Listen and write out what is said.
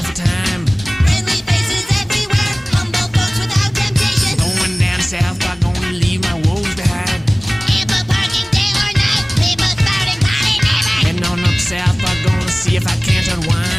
miles of time. Friendly faces everywhere, humble folks without temptation. Going down south, I'm going to leave my woes behind. Ample parking day or night, people spouting potty neighbor. Heading on up south, I'm going to see if I can't unwind.